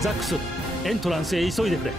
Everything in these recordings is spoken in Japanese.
ザックスエントランスへ急いでくれ。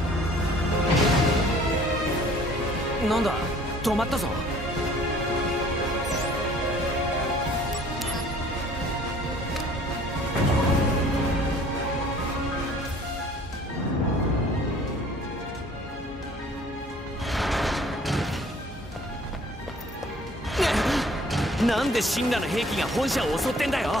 なんでシンラの兵器が本社を襲ってんだよ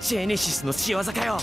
ジェネシスの仕業かよ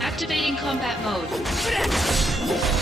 Activating combat mode.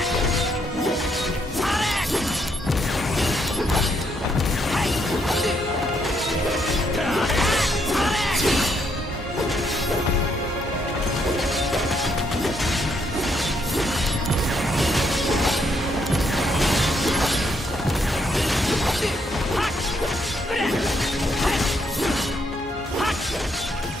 Let's go.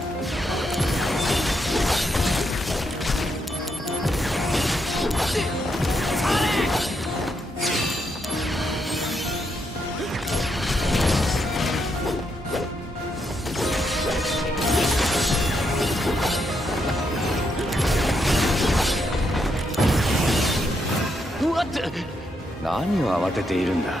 てているんだ。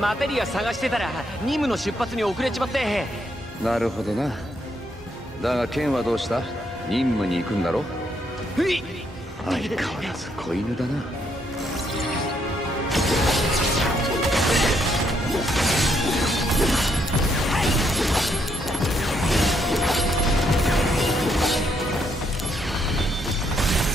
マテリア探してたら任務の出発に遅れちまって。なるほどな。だがケンはどうした？任務に行くんだろ？ふい！相変わらず子犬だな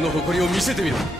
の誇りを見せてみろ。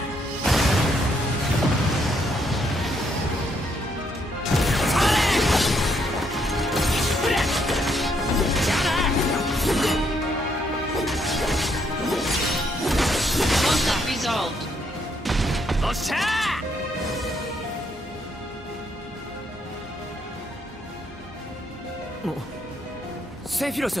ロス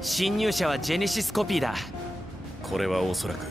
侵入者はジェネシスコピーだ。これはおそらく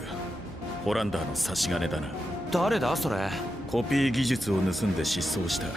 ホランダーの差し金だな。誰だ？それ。コピー技術を盗んで失踪した。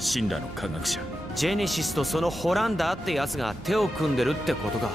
神羅の科学者。ジェネシスとそのホランダーってやつが手を組んでるってことか。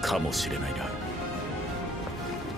かもしれないな。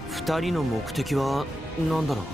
二人の目的は何だろう？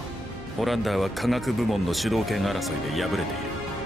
ホランダーは科学部門の主導権争いで敗れている。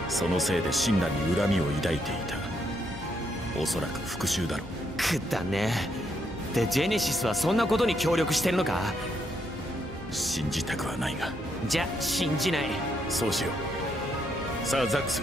そのせいで神羅に恨みを抱いていたおそらく復讐だろくだね。でジェネシスはそんなことに協力してるのか？信じたくはないが。じゃ信じない。そうしよう。さあザックス。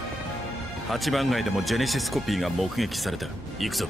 8番街でもジェネシスコピーが目撃された。行くぞ。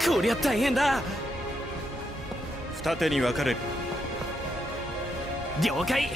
くこりゃ大変だ。二手に分かれ。る了解。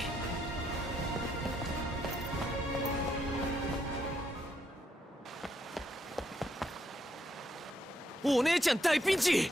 お姉ちゃん大ピンチ。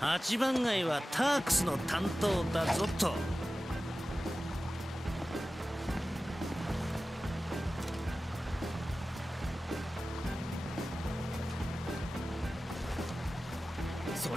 八番街はタークスの担当だぞと。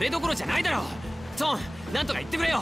それどころじゃないだろソンなんとか言ってくれよ。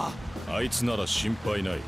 あいつなら心配ない。え？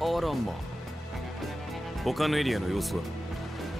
あらま他のエリアの様子は？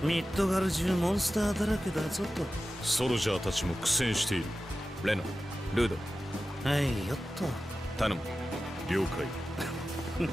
ミッドガル中モンスターだらけだぞと。ソルジャーたちも苦戦している。レノルード。はいよっと頼む。了解。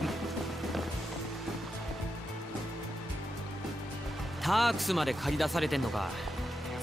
タークスまで借り出されてんのか。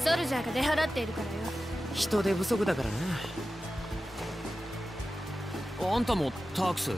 ソルジャーが出払っているからよ人手不足だからな。あんたもタークス？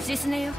シスネよ。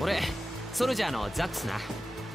俺ソルジャーのザックスな。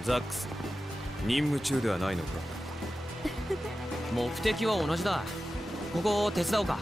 ザックス。任務中ではないのか？目的は同じだ。ここを手伝おうか。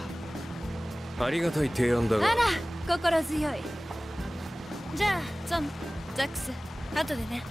ありがたい提案だが。あら心強い。じゃあソンザックス後でね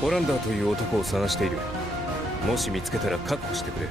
ホランダーという男を探している。もし見つけたら確保してくれ。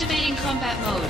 Activating combat mode.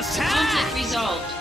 Conflict resolved.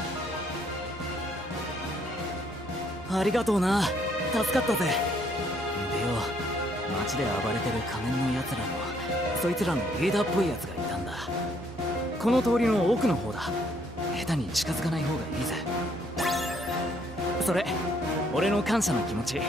ありがとうな助かったぜ街で暴れてる仮面のやつらのそいつらのリーダーっぽいやつがいたんだ。この通りの奥の方だ。下手に近づかない方がいいぜ。それ俺の感謝の気持ち。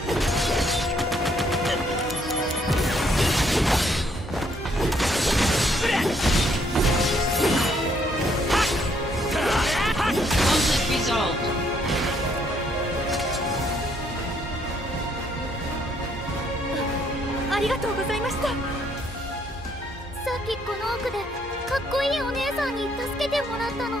さっきこの奥でかっこいいお姉さんに助けてもらったの。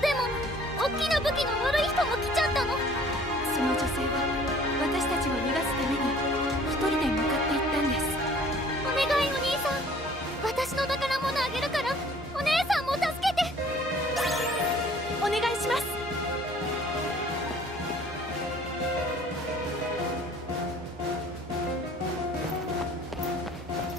でも大きな武器の悪い人も来ちゃったの。その女性は私たちを逃がすために一人で向かっていったんです。お願いお兄さん。私の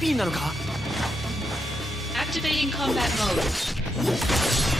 ピンなのか？アクティベインコンバットモード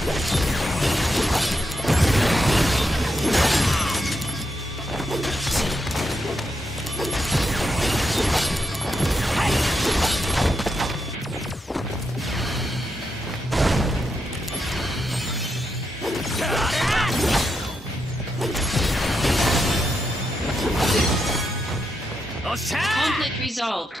Conflict resolved.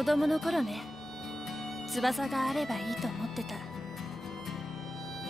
子供の頃ね。翼があればいいと思ってた。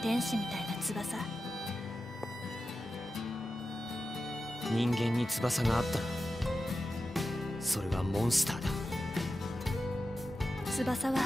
天使みたいな翼。人間に翼があったらそれはモンスターだ。翼は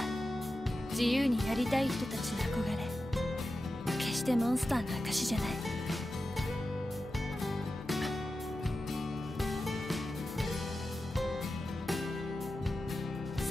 自由になりたい人たちの憧れ。決してモンスターの証じゃない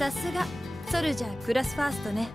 さすが。ソルジャークラスファーストね。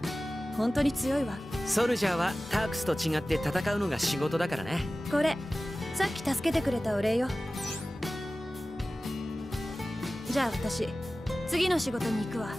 本当に強いわ。ソルジャーはタークスと違って戦うのが仕事だからね。これさっき助けてくれたお礼よ。じゃあ私次の仕事に行くわ。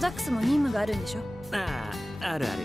ザックスも任務があるんでしょ。あああるある。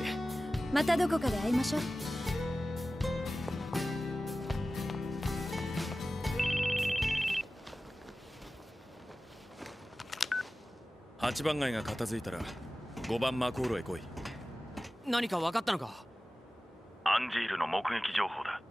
またどこかで会いましょう8番街が片付いたら5番マコーロへ来い。何か分かったのか？アンジールの目撃情報だ。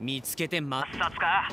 見つけて抹殺か？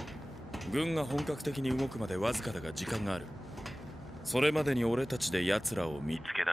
軍が本格的に動くまでわずかだが時間がある。それまでに俺たちで奴らを見つつけ出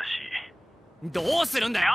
しどうするんだよ？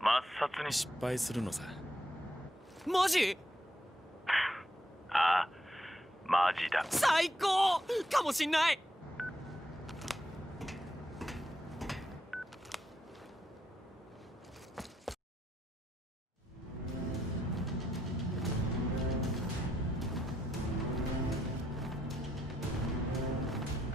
抹殺に。失敗するのさ。マジ？ああマジだ。最高！かもしんない！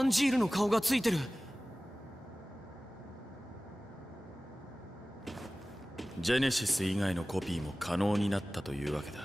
アンジールの顔がついてる。ジェネシス以外のコピーも可能になったというわけだ。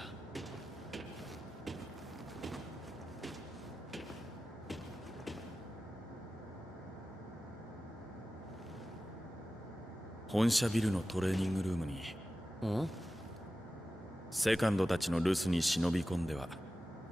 本社ビルのトレーニングルームにセカンドたちの留守に忍び込んでは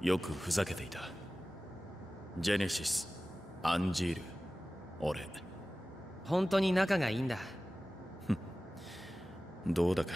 よくふざけていた。ジェネシス。アンジール。俺。本当に仲がいいんだ。どうだか。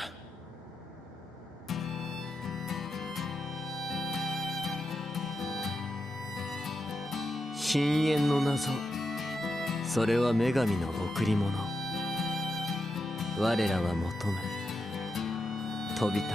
深淵の謎。それは女神の贈り物。我らは求め飛び立っ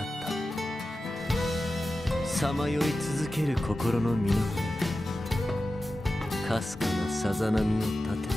た。さまよい続ける心の実りかすかなさざ波を立て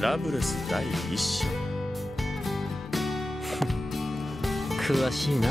ラブレス第一章。詳しいな。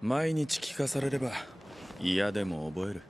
毎日聞かされれば嫌でも覚える。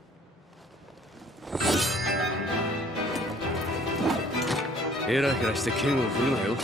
ヘラヘラして剣を振るなよ。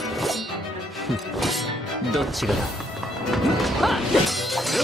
どっちがだ？さ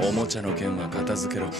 おもちゃの剣は片付けろ。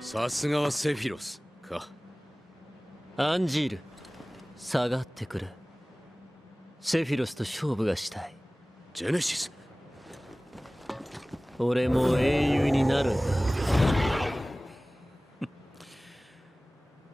さすがはセフィロスか。アンジール下がってくれセフィロスと勝負がしたい。ジェネシス。俺も英雄になるんだ。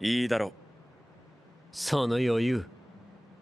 いいだろう。その余裕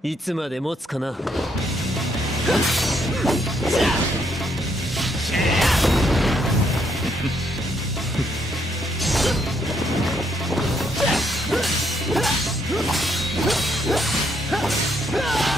いつまで持つかなや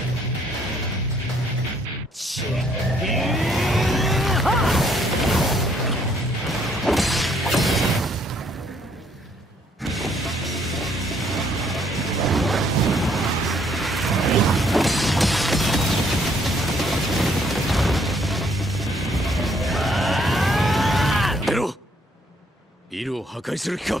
破壊する気か？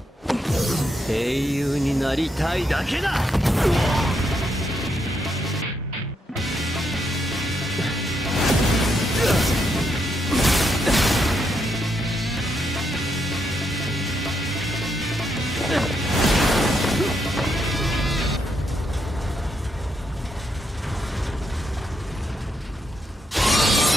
英雄になりたいだけだ。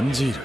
ンジール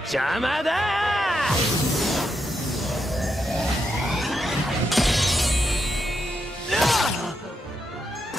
邪魔だ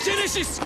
ジェネシス！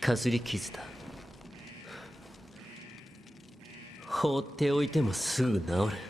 かすり傷だ。放っておいてもすぐ治る。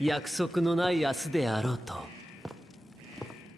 約束のない明日であろうと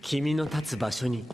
君の立つ場所に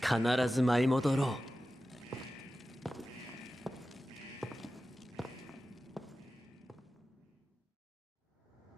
必ず舞い戻ろ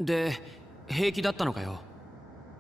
う。で平気だったのかよ？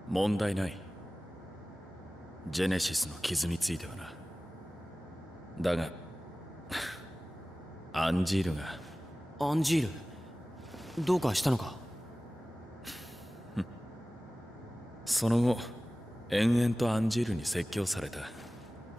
問題ない。ジェネシスの傷についてはな。だが アンジールが。アンジールどうかしたのか？その後延々とアンジールに説教された。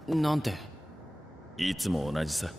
なんて？いつも同じさ。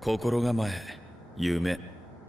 心構え夢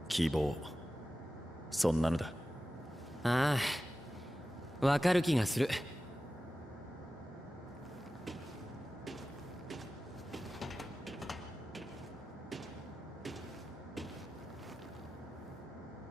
希望。そんなのだ。ああわかる気がする。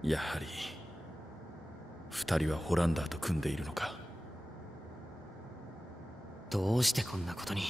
やはり二人はホランダーと組んでいるのか？どうしてこんなことに？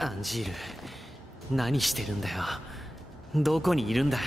アンジール何してるんだよ？どこにいるんだ？